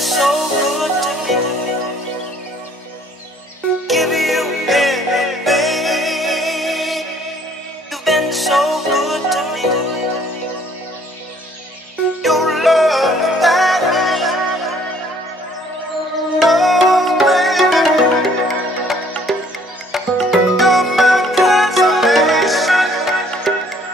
so good to me.